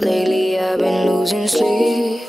Lately I've been losing sleep.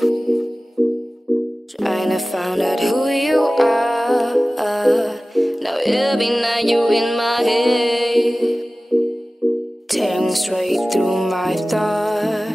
Trying to find out who you are. Now every night you're in my head. Tearing straight through my thoughts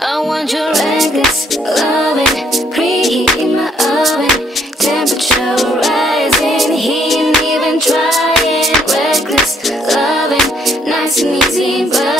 I want your reckless loving Preheat in my oven. Temperature rising He ain't even trying. Reckless loving Nice and easy budget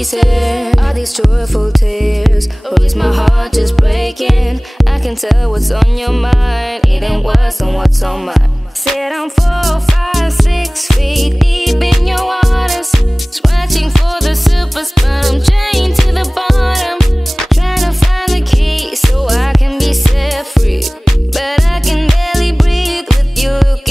racing Are these joyful tears Or is my heart just breaking? I can tell what's on your mind It ain't worse than what's on mine. Said I'm four, five, six feet deep in your waters